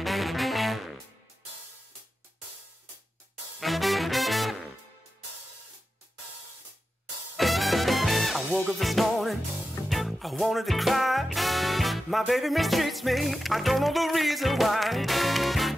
I woke up this morning, I wanted to cry. My baby mistreats me, I don't know the reason why.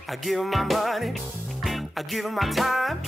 I give him my money, I give him my time.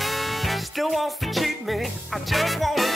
She still wants to cheat me, I just wanna.